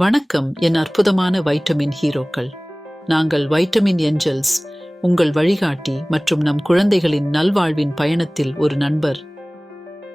வணக்கம் என் அற்புதமான வைட்டமின் ஹீரோக்கள். நாங்கள் வைட்டமின் ஏஞ்சல்ஸ் உங்கள் வழிகாட்டி மற்றும் நம் குழந்தைகளின் நல்வாழ்வின் பயணத்தில் ஒரு நண்பர்.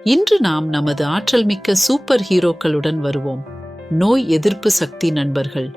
இன்று நாம் நமது ஆற்றல் மிக்க சூப்பர் ஹீரோக்களுடன் வருவோம். நோய் எதிர்ப்பு சக்தி நண்பர்கள்.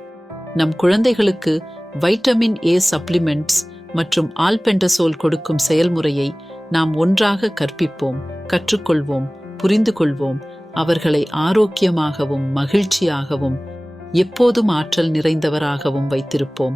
நம் குழந்தைகளுக்கு வைட்டமின் ஏ சப்ளிமெண்ட்ஸ் மற்றும் ஆல்பெண்டசோல் கொடுக்கும் செயல்முறையை நாம் ஒன்றாக கற்பிப்போம் கற்றுக்கொள்வோம் புரிந்து கொள்வோம் அவர்களை ஆரோக்கியமாகவும் மகிழ்ச்சியாகவும் எப்போதும் ஆற்றல் நிறைந்தவராகவும் வைத்திருப்போம்.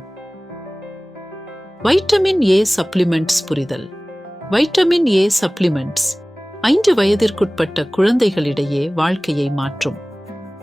வைட்டமின் ஏ சப்ளிமெண்ட்ஸ் புரிதல். வைட்டமின் ஏ சப்ளிமெண்ட்ஸ் ஐந்து வயதிற்குட்பட்ட குழந்தைகளிடையே வாழ்க்கையை மாற்றும்.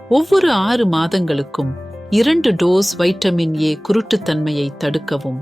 ஒவ்வொரு ஆறு மாதங்களுக்கும் இரண்டு டோஸ் வைட்டமின் ஏ குருட்டுத்தன்மையை தடுக்கவும்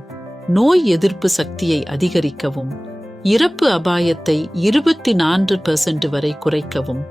நோய் எதிர்ப்பு சக்தியை அதிகரிக்கவும் இறப்பு அபாயத்தை இருபத்தி நான்கு பெர்சென்ட் வரை குறைக்கவும்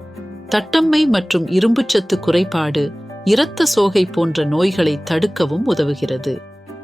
தட்டம்மை மற்றும் இரும்புச்சத்து குறைபாடு இரத்த சோகை போன்ற நோய்களை தடுக்கவும் உதவுகிறது.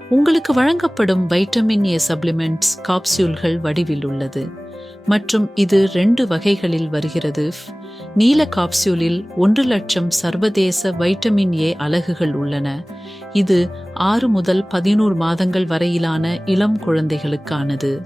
உங்களுக்கு வழங்கப்படும் வைட்டமின் ஏ சப்ளிமெண்ட்ஸ் காப்சியூல்கள் வடிவில் உள்ளது. மற்றும் இது ரெண்டு வகைகளில் வருகிறது. நீல காப்சியூலில் ஒன்று லட்சம் சர்வதேச வைட்டமின் ஏ அலகுகள் உள்ளன. இது ஆறு முதல் பதினோரு மாதங்கள் வரையிலான இளம் குழந்தைகளுக்கானது.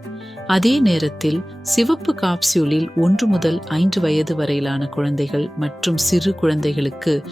அதே நேரத்தில் சிவப்பு காப்சியூலில் ஒன்று முதல் ஐந்து வயது வரையிலான குழந்தைகள் மற்றும் சிறு குழந்தைகளுக்கு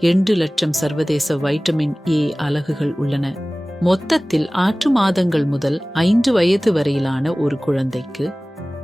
எண்டு லட்சம் சர்வதேச வைட்டமின் ஏ அலகுகள் உள்ளன. மொத்தத்தில் ஆற்று மாதங்கள் முதல் ஐந்து வயது வரையிலான ஒரு குழந்தைக்கு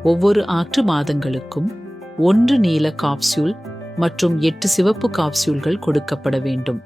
ஒவ்வொரு ஆற்று மாதங்களுக்கும் ஒன்று நீல காப்சியூல் மற்றும் எட்டு சிவப்பு காப்சியூல்கள் கொடுக்கப்பட வேண்டும்.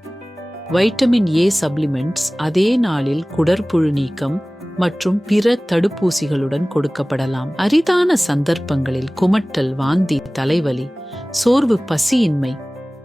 வைட்டமின் ஏ சப்ளிமெண்ட்ஸ் அதே நாளில் குடற்புழு நீக்கம் மற்றும் பிற தடுப்பூசிகளுடன் கொடுக்கப்படலாம். அரிதான சந்தர்ப்பங்களில் குமட்டல் வாந்தி தலைவலி சோர்வு பசியின்மை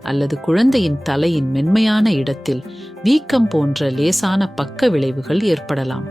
அல்லது குழந்தையின் தலையின் மென்மையான இடத்தில் வீக்கம் போன்ற லேசான பக்க விளைவுகள் ஏற்படலாம்.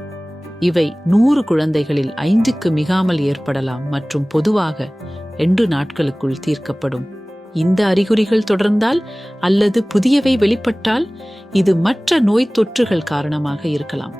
இவை நூறு குழந்தைகளில் ஐந்துக்கு மிகாமல் ஏற்படலாம் மற்றும் பொதுவாக ரெண்டு நாட்களுக்குள் தீர்க்கப்படும். இந்த அறிகுறிகள் தொடர்ந்தால் அல்லது புதியவை வெளிப்பட்டால் இது மற்ற நோய் தொற்றுகள் காரணமாக இருக்கலாம்.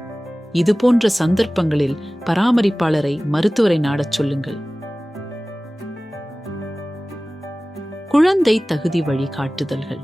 இது போன்ற சந்தர்ப்பங்களில் பராமரிப்பாளரை மருத்துவரை நாடச் சொல்லுங்கள். குழந்தை தகுதி வழிகாட்டுதல்கள்.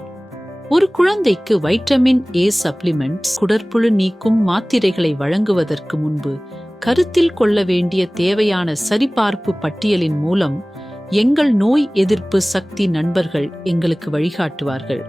ஒரு குழந்தைக்கு வைட்டமின் ஏ சப்ளிமெண்ட்ஸ் குடற்புழு நீக்கும் மாத்திரைகளை வழங்குவதற்கு முன்பு கருத்தில் கொள்ள வேண்டிய தேவையான சரிபார்ப்பு பட்டியலின் மூலம் எங்கள் நோய் எதிர்ப்பு சக்தி நண்பர்கள் எங்களுக்கு வழிகாட்டுவார்கள்.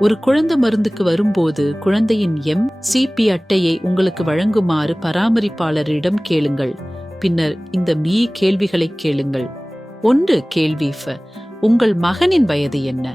ஒரு குழந்தை மருந்துக்கு வரும்போது குழந்தையின் எம் சிபி அட்டையை உங்களுக்கு வழங்குமாறு பராமரிப்பாளரிடம் கேளுங்கள். பின்னர் இந்த மீ கேள்விகளை கேளுங்கள். ஒன்று கேள்வி "ஃப", உங்கள் மகனின் வயது என்ன?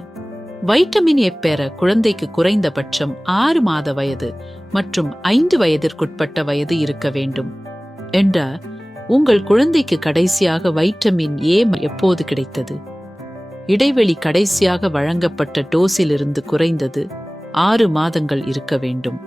வைட்டமின் ஏ பெற குழந்தைக்கு குறைந்தபட்சம் ஆறு மாத வயது மற்றும் ஐந்து வயதிற்குட்பட்ட வயது இருக்க வேண்டும். என்ற உங்கள் குழந்தைக்கு கடைசியாக வைட்டமின் ஏ எப்போது கிடைத்தது? இடைவெளி கடைசியாக வழங்கப்பட்ட டோஸிலிருந்து குறைந்தது ஆறு மாதங்கள் இருக்க வேண்டும்.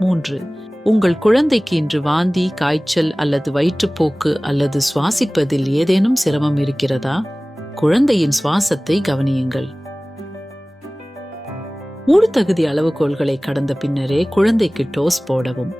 மூன்று உங்கள் குழந்தைக்கு இன்று வாந்தி காய்ச்சல் அல்லது வயிற்றுப்போக்கு அல்லது சுவாசிப்பதில் ஏதேனும் சிரமம் இருக்கிறதா? குழந்தையின் சுவாசத்தை கவனியுங்கள். மூடு தகுதி அளவுகோல்களை கடந்த பின்னரே குழந்தைக்கு டோஸ் போடவும்.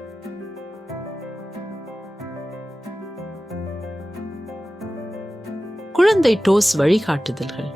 குழந்தை டோஸ் வழிகாட்டுதல்கள்.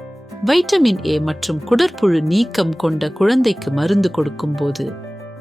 வைட்டமின் ஏ மற்றும் குடற்புழு நீக்கம் கொண்ட குழந்தைக்கு மருந்து கொடுக்கும்போது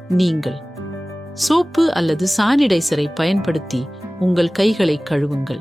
நீங்கள் சோப்பு அல்லது சானிடைசரை பயன்படுத்தி உங்கள் கைகளை கழுவுங்கள்.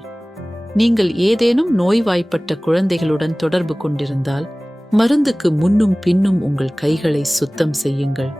நீங்கள் ஏதேனும் நோய்வாய்ப்பட்ட குழந்தைகளுடன் தொடர்பு கொண்டிருந்தால் மருந்துக்கு முன்னும் பின்னும் உங்கள் கைகளை சுத்தம் செய்யுங்கள்.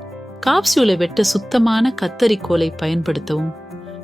காப்சியூலை வெட்ட சுத்தமான கத்தரிக்கோலை பயன்படுத்தவும்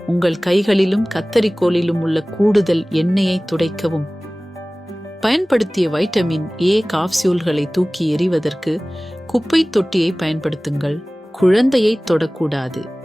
உங்கள் கைகளிலும் கத்தரிக்கோலிலும் உள்ள கூடுதல் எண்ணெயை துடைக்கவும். பயன்படுத்திய வைட்டமின் ஏ காப்சியூல்களை தூக்கி எறிவதற்கு குப்பை தொட்டியை பயன்படுத்துங்கள். குழந்தையை தொடக்கூடாது.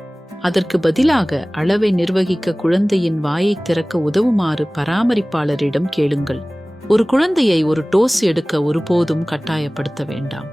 அதற்கு பதிலாக அளவை நிர்வகிக்க குழந்தையின் வாயை திறக்க உதவுமாறு பராமரிப்பாளரிடம் கேளுங்கள். ஒரு குழந்தையை ஒரு டோஸ் எடுக்க ஒருபோதும் கட்டாயப்படுத்த வேண்டாம்.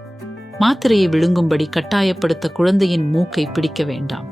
மாத்திரையை விழுங்கும்படி கட்டாயப்படுத்த குழந்தையின் மூக்கை பிடிக்க வேண்டாம்.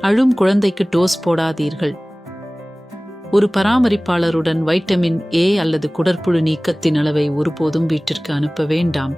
அழும் குழந்தைக்கு டோஸ் போடாதீர்கள். ஒரு பராமரிப்பாளருடன் வைட்டமின் ஏ அல்லது குடற்புழு நீக்கத்தின் அளவை ஒருபோதும் வீட்டிற்கு அனுப்ப வேண்டாம்.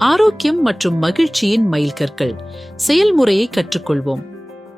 ஆரோக்கியம் மற்றும் மகிழ்ச்சியின் மைல்கற்கள். செயல்முறையை கற்றுக்கொள்வோம்.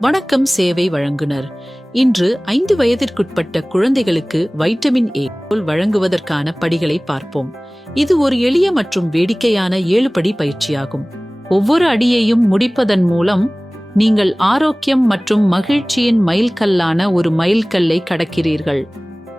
வணக்கம் சேவை வழங்குனர். இன்று ஐந்து வயதிற்குட்பட்ட குழந்தைகளுக்கு வைட்டமின் ஏ வழங்குவதற்கான படிகளை பார்ப்போம். இது ஒரு எளிய மற்றும் வேடிக்கையான ஏழு படி பயிற்சியாகும். ஒவ்வொரு அடியையும் முடிப்பதன் மூலம் நீங்கள் ஆரோக்கியம் மற்றும் மகிழ்ச்சியின் மைல்கல்லான ஒரு மைல்கல்லை கடக்கிறீர்கள்.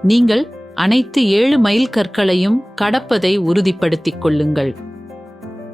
நீங்கள் அனைத்து ஏழு மைல் கற்களையும் கடப்பதை உறுதிப்படுத்திக் கொள்ளுங்கள்.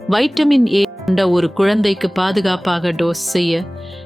வைட்டமின் ஏ கொண்ட ஒரு குழந்தைக்கு பாதுகாப்பாக டோஸ் செய்ய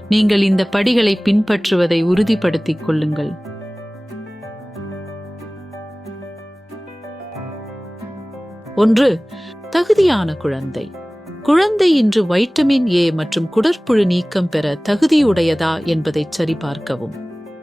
நீங்கள் இந்த படிகளை பின்பற்றுவதை உறுதிப்படுத்திக் கொள்ளுங்கள். ஒன்று தகுதியான குழந்தை. குழந்தை இன்று வைட்டமின் ஏ மற்றும் குடற்புழு நீக்கம் பெற தகுதியுடையதா என்பதை சரிபார்க்கவும்.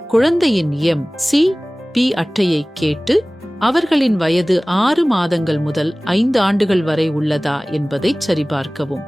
குழந்தையின் எம் சி பி அட்டையை கேட்டு அவர்களின் வயது ஆறு மாதங்கள் முதல் ஐந்து ஆண்டுகள் வரை உள்ளதா என்பதை சரிபார்க்கவும்.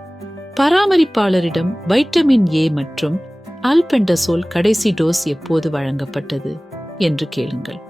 பராமரிப்பாளரிடம் வைட்டமின் ஏ மற்றும் அல்பெண்டசோல் கடைசி டோஸ் எப்போது வழங்கப்பட்டது என்று கேளுங்கள்.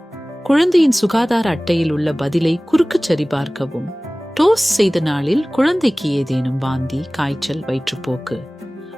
குழந்தையின் சுகாதார அட்டையில் உள்ள பதிலை குறுக்கு சரிபார்க்கவும். டோஸ் செய்த நாளில் குழந்தைக்கு ஏதேனும் வாந்தி காய்ச்சல் வயிற்றுப்போக்கு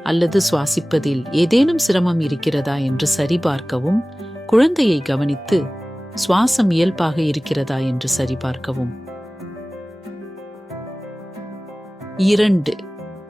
அல்லது சுவாசிப்பதில் ஏதேனும் சிரமம் இருக்கிறதா என்று சரிபார்க்கவும் குழந்தையை கவனித்து சுவாசம் இயல்பாக இருக்கிறதா என்று சரிபார்க்கவும். இரண்டு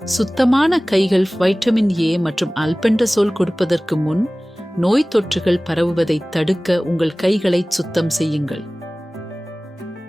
சுத்தமான கைகள் வைட்டமின் ஏ மற்றும் அல்பெண்டசோல் கொடுப்பதற்கு முன் நோய் தொற்றுகள் பரவுவதை தடுக்க உங்கள் கைகளை சுத்தம் செய்யுங்கள்.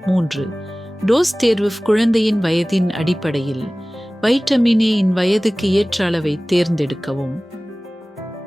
மூன்று டோஸ் தேர்வு குழந்தையின் வயதின் அடிப்படையில் வைட்டமின் ஏ இன் வயதுக்கு ஏற்ற அளவை தேர்ந்தெடுக்கவும்.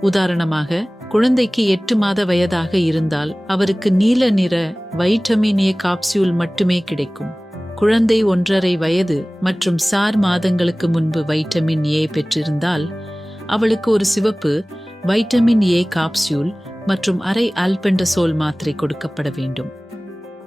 உதாரணமாக குழந்தைக்கு எட்டு மாத வயதாக இருந்தால் அவருக்கு நீல நிற வைட்டமின் ஏ காப்சியூல் மட்டுமே கிடைக்கும். குழந்தை ஒன்றரை வயது மற்றும் சார் மாதங்களுக்கு முன்பு வைட்டமின் ஏ பெற்றிருந்தால் அவளுக்கு ஒரு சிவப்பு வைட்டமின் ஏ காப்சியூல் மற்றும் அரை ஆல்பெண்டசோல் மாத்திரை கொடுக்கப்பட வேண்டும்.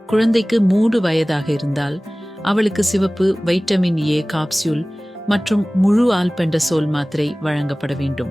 குழந்தைக்கு மூன்று வயதாக இருந்தால் அவளுக்கு சிவப்பு வைட்டமின் ஏ காப்சியூல் மற்றும் முழு ஆல்பெண்டசோல் மாத்திரை வழங்கப்பட வேண்டும்.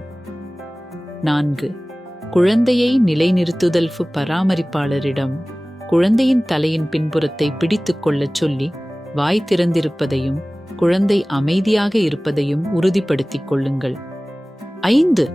நான்கு. குழந்தையை நிலைநிறுத்துதல் பராமரிப்பாளரிடம் குழந்தையின் தலையின் பின்புறத்தை பிடித்து கொள்ளச் சொல்லி வாய் திறந்திருப்பதையும் குழந்தை அமைதியாக இருப்பதையும் உறுதிப்படுத்திக் கொள்ளுங்கள். ஐந்து.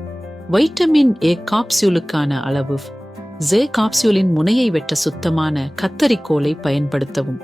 வைட்டமின் ஏ காப்சியூலுக்கான அளவு ஜே காப்சியூலின் முனையை வெட்ட சுத்தமான கத்தரிக்கோலை பயன்படுத்தவும்.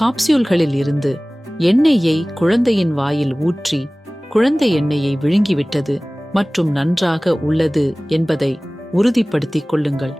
காப்சியூல்களில் இருந்து எண்ணெயை குழந்தையின் வாயில் ஊற்றி குழந்தை எண்ணெயை விழுங்கிவிட்டது. மற்றும் நன்றாக உள்ளது என்பதை உறுதிப்படுத்திக் கொள்ளுங்கள்.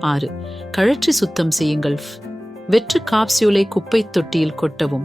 ஆறு. கழற்றி சுத்தம் செய்யுங்கள். வெற்று காப்சியூலை குப்பை தொட்டியில் கொட்டவும்.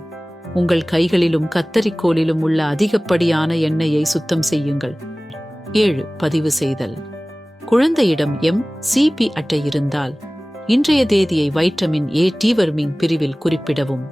உங்கள் கைகளிலும் கத்தரிக்கோலிலும் உள்ள அதிகப்படியான எண்ணெயை சுத்தம் செய்யுங்கள். ஏழு. பதிவு செய்தல். குழந்தையிடம் எம் சிபி அட்டை இருந்தால் இன்றைய தேதியை வைட்டமின் ஏ டீவர்மிங் பிரிவில் குறிப்பிடவும்.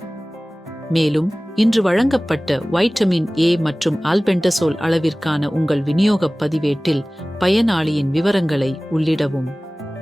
மேலும் இன்று வழங்கப்பட்ட வைட்டமின் ஏ மற்றும் ஆல்பெண்டசோல் அளவிற்கான உங்கள் விநியோக பதிவேட்டில் பயனாளியின் விவரங்களை உள்ளிடவும்.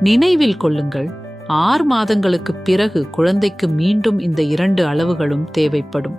நினைவில் கொள்ளுங்கள் ஆறு மாதங்களுக்கு பிறகு குழந்தைக்கு மீண்டும் இந்த இரண்டு அளவுகளும் தேவைப்படும்.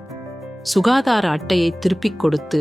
சுகாதார அட்டையை திருப்பிக் கொடுத்து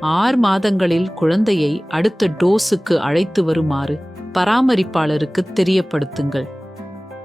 ஆறு மாதங்களில் குழந்தையை அடுத்த டோஸுக்கு அழைத்து வருமாறு பராமரிப்பாளருக்கு தெரியப்படுத்துங்கள்.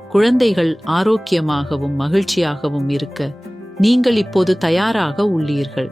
குழந்தைகள் ஆரோக்கியமாகவும் மகிழ்ச்சியாகவும் இருக்க நீங்கள் இப்போது தயாராக உள்ளீர்கள்.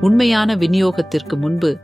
உண்மையான விநியோகத்திற்கு முன்பு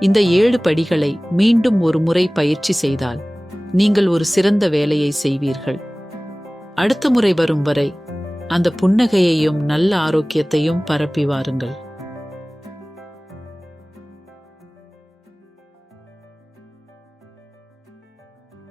இந்த ஏழு படிகளை மீண்டும் ஒரு முறை பயிற்சி செய்தால் நீங்கள் ஒரு சிறந்த வேலையை செய்வீர்கள். அடுத்த முறை வரும் வரை அந்த புன்னகையையும் நல்ல ஆரோக்கியத்தையும் பரப்பி வாருங்கள்.